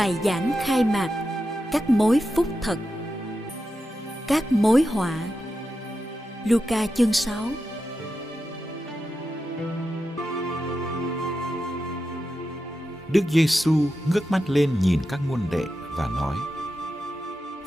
Bài giảng khai mạc các mối phúc thật các mối họa. Luca chương 6 Đức Giêsu ngước mắt lên nhìn các môn đệ và nói: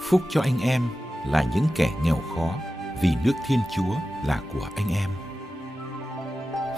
Phúc cho anh em là những kẻ nghèo khó, vì nước Thiên Chúa là của anh em.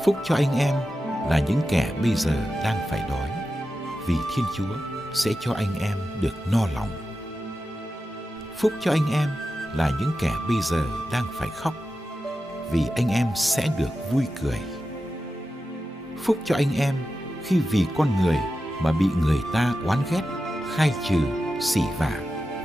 Phúc cho anh em là những kẻ bây giờ đang phải đói, vì Thiên Chúa sẽ cho anh em được no lòng. Phúc cho anh em là những kẻ bây giờ đang phải khóc, vì anh em sẽ được vui cười. Phúc cho anh em khi vì con người mà bị người ta oán ghét, khai trừ, xỉ vả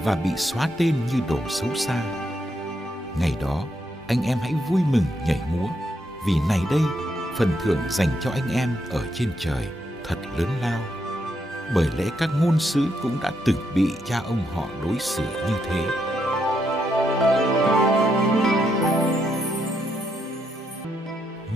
và bị xóa tên như đồ xấu xa. Ngày đó, anh em hãy vui mừng nhảy múa, vì này đây, phần thưởng dành cho anh em ở trên trời thật lớn lao. Bởi lẽ các ngôn sứ cũng đã từng bị cha ông họ đối xử như thế.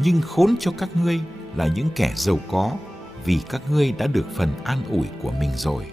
Nhưng khốn cho các ngươi là những kẻ giàu có, vì các ngươi đã được phần an ủi của mình rồi.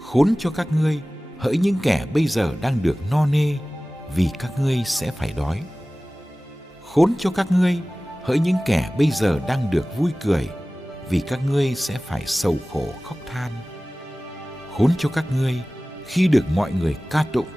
Khốn cho các ngươi, hỡi những kẻ bây giờ đang được no nê, vì các ngươi sẽ phải đói. Khốn cho các ngươi, hỡi những kẻ bây giờ đang được vui cười, vì các ngươi sẽ phải sầu khổ khóc than. Khốn cho các ngươi khi được mọi người ca tụng,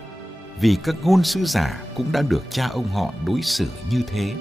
vì các ngôn sứ giả cũng đã được cha ông họ đối xử như thế.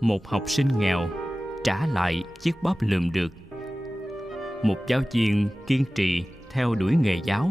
một học sinh nghèo trả lại chiếc bóp lượm được. Một giáo viên kiên trì theo đuổi nghề giáo.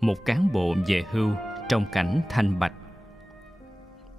Một cán bộ về hưu trong cảnh thanh bạch.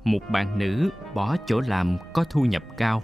Một bạn nữ bỏ chỗ làm có thu nhập cao.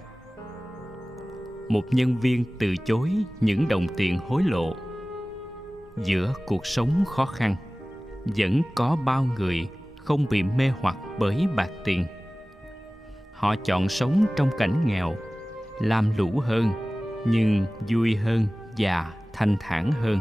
Một nhân viên từ chối những đồng tiền hối lộ. Giữa cuộc sống khó khăn, vẫn có bao người không bị mê hoặc bởi bạc tiền. Họ chọn sống trong cảnh nghèo lam lũ hơn, nhưng vui hơn và thanh thản hơn.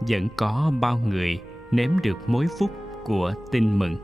Vẫn có bao người nếm được mối phúc của tin mừng.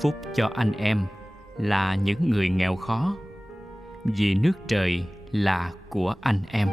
Phúc cho anh em là những người nghèo khó, vì nước trời là của anh em.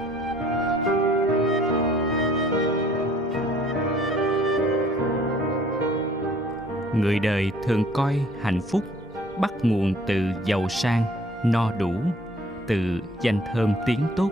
Người đời thường coi hạnh phúc bắt nguồn từ giàu sang no đủ từ danh thơm tiếng tốt.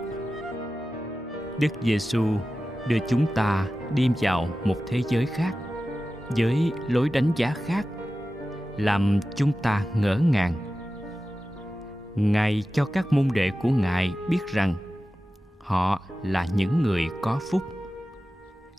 Đức giêsu đưa chúng ta đi vào một thế giới khác với lối đánh giá khác, làm chúng ta ngỡ ngàng. Ngài cho các môn đệ của ngài biết rằng họ là những người có phúc.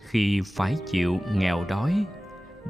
Khi phải chịu nghèo đói,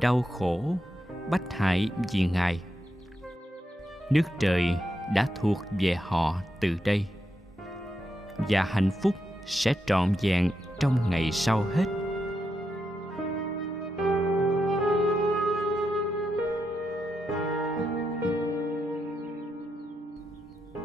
đau khổ, bách hại vì ngài, nước trời đã thuộc về họ từ đây và hạnh phúc sẽ trọn vẹn trong ngày sau hết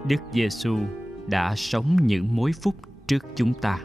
Đức Giêsu đã sống những mối phúc trước chúng ta.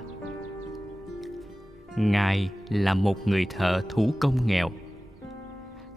Ngài là một người thợ thủ công nghèo.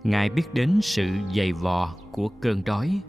Ngài biết đến sự dày vò của cơn đói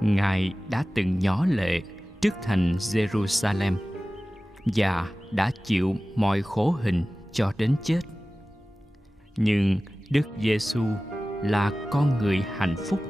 Ngài đã từng nhỏ lệ trước thành Jerusalem và đã chịu mọi khổ hình cho đến chết. Nhưng Đức Giêsu là con người hạnh phúc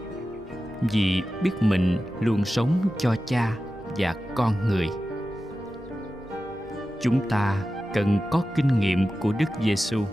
vì biết mình luôn sống cho cha và con người. Chúng ta cần có kinh nghiệm của Đức Giêsu.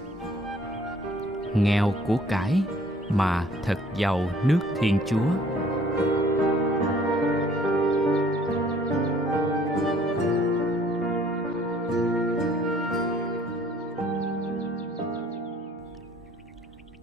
Nghèo của cải mà thật giàu nước Thiên Chúa.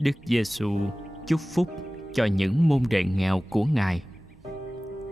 Đức Giêsu chúc phúc cho những môn đệ nghèo của Ngài.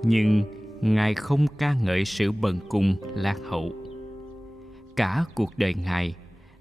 Nhưng Ngài không ca ngợi sự bần cùng lạc hậu. Cả cuộc đời Ngài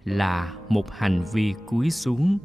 là một hành vi cúi xuống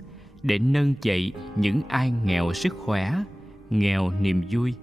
để nâng dậy những ai nghèo sức khỏe, nghèo niềm vui.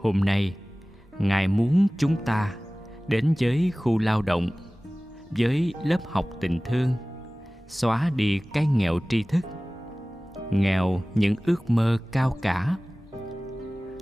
Hôm nay, Ngài muốn chúng ta đến với khu lao động, với lớp học tình thương, xóa đi cái nghèo tri thức, nghèo những ước mơ cao cả.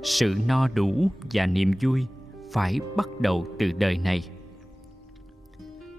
Sự no đủ và niềm vui phải bắt đầu từ đời này.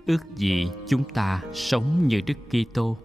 Ước gì chúng ta sống như Đức Kitô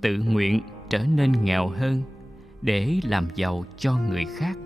tự nguyện trở nên nghèo hơn để làm giàu cho người khác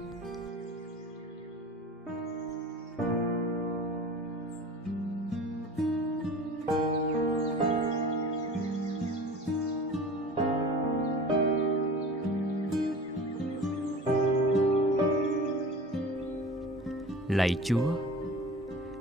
lạy chúa.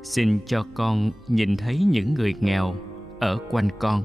Xin cho con nhìn thấy những người nghèo ở quanh con,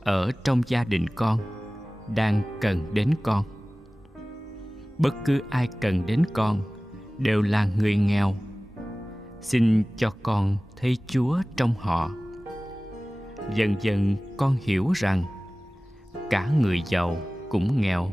ở trong gia đình con, đang cần đến con. Bất cứ ai cần đến con đều là người nghèo. Xin cho con thấy chúa trong họ. Dần dần con hiểu rằng cả người giàu cũng nghèo.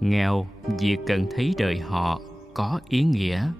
Nghèo vì cần thấy đời họ có ý nghĩa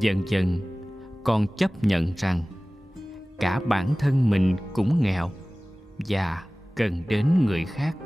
dần dần, con chấp nhận rằng cả bản thân mình cũng nghèo và cần đến người khác.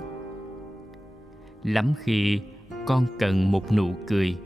Lắm khi con cần một nụ cười,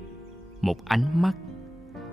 một ánh mắt,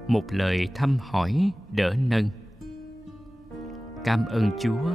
một lời thăm hỏi đỡ nâng. Cảm ơn chúa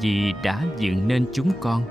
vì đã dựng nên chúng con.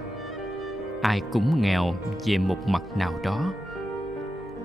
Ai cũng nghèo về một mặt nào đó,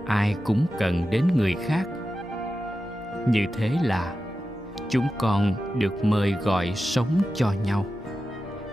ai cũng cần đến người khác như thế là chúng con được mời gọi sống cho nhau,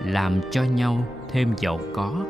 làm cho nhau thêm giàu có.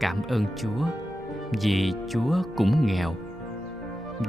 Cảm ơn chúa, vì chúa cũng nghèo,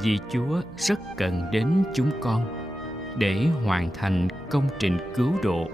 vì chúa rất cần đến chúng con để hoàn thành công trình cứu độ.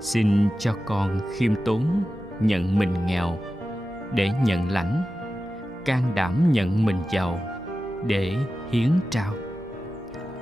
Xin cho con khiêm tốn nhận mình nghèo để nhận lãnh, can đảm nhận mình giàu để hiến trao.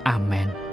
Amen.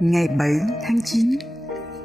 Ngày 7 tháng 9,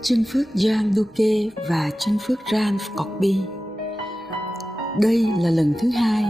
chân phước Jean Duque và chân phước Ran Corby. Đây là lần thứ hai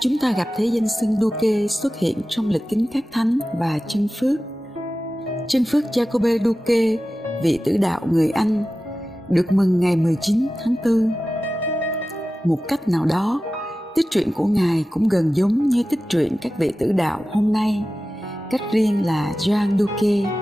chúng ta gặp thế danh xưng Duque xuất hiện trong lịch kính các thánh và chân phước. Chân phước Jacobe Duque, vị tử đạo người Anh, được mừng ngày 19 tháng 4. Một cách nào đó, tích truyện của Ngài cũng gần giống như tích truyện các vị tử đạo hôm nay, cách riêng là Jean Duque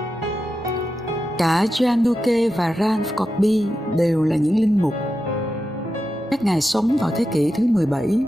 Cả Jean Duque và Ralph Corby đều là những linh mục. Các ngài sống vào thế kỷ thứ 17.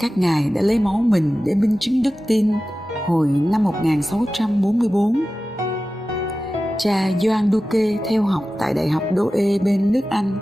Các ngài đã lấy máu mình để minh chứng đức tin hồi năm 1644. Cha Doan Duque theo học tại Đại học Douai bên nước Anh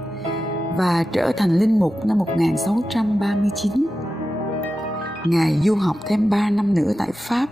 và trở thành linh mục năm 1639. Ngài du học thêm 3 năm nữa tại Pháp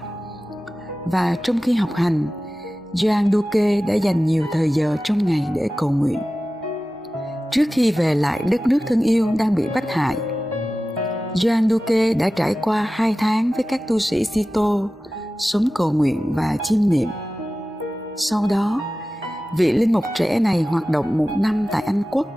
và trong khi học hành, Joan Duque đã dành nhiều thời giờ trong ngày để cầu nguyện. Trước khi về lại đất nước thân yêu đang bị bắt hại, Joan Duque đã trải qua hai tháng với các tu sĩ Sito sống cầu nguyện và chiêm niệm. Sau đó, vị linh mục trẻ này hoạt động một năm tại Anh Quốc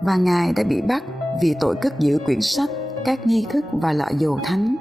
và Ngài đã bị bắt vì tội cất giữ quyển sách, các nghi thức và lọ dầu thánh.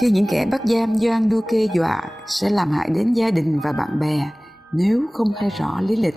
Khi những kẻ bắt giam Doan Duque dọa sẽ làm hại đến gia đình và bạn bè nếu không khai rõ lý lịch.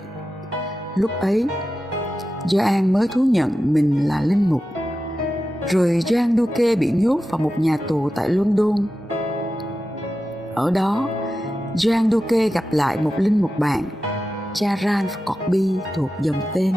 Lúc ấy, Doan mới thú nhận mình là linh mục. Rồi Doan Duque bị nhốt vào một nhà tù tại London. Ở đó, Doan Duque gặp lại một linh mục bạn, Charan Corby thuộc dòng tên.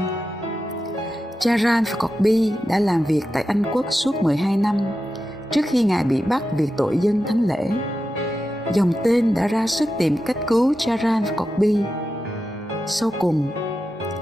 Charan Corby đã làm việc tại Anh Quốc suốt 12 năm trước khi Ngài bị bắt vì tội dân thánh lễ. Dòng tên đã ra sức tìm cách cứu Charan Corby. Sau cùng,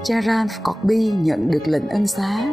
Charan Corby nhận được lệnh ân xá.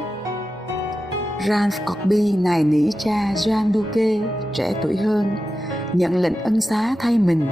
Ralph Corby nài nỉ cha Jean Duque trẻ tuổi hơn nhận lệnh ân xá thay mình.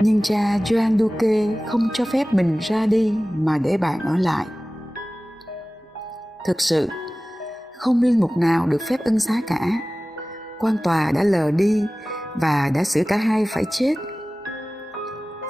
Nhưng cha Jean Duque không cho phép mình ra đi mà để bạn ở lại. Thực sự, không linh mục nào được phép ân xá cả. Quan tòa đã lờ đi và đã xử cả hai phải chết.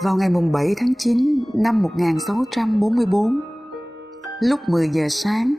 Vào ngày 7 tháng 9 năm 1644, lúc 10 giờ sáng,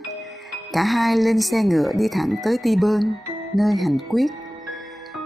cả hai lên xe ngựa đi thẳng tới Ti Bơn, nơi hành quyết.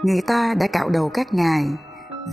Người ta đã cạo đầu các ngài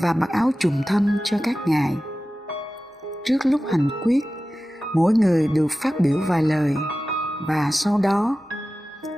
và mặc áo trùng thâm cho các ngài. Trước lúc hành quyết, mỗi người được phát biểu vài lời và sau đó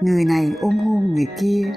người này ôm hôn người kia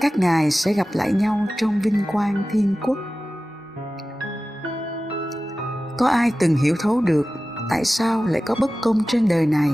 các ngài sẽ gặp lại nhau trong vinh quang thiên quốc. Có ai từng hiểu thấu được tại sao lại có bất công trên đời này?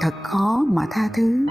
Thật khó mà tha thứ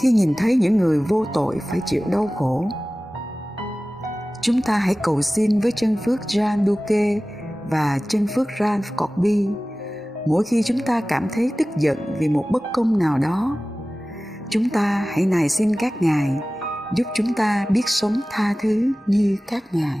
khi nhìn thấy những người vô tội phải chịu đau khổ. Chúng ta hãy cầu xin với chân phước Jean Duque và chân phước Ralph Corby. Mỗi khi chúng ta cảm thấy tức giận vì một bất công nào đó, chúng ta hãy nài xin các ngài giúp chúng ta biết sống tha thứ như các ngài.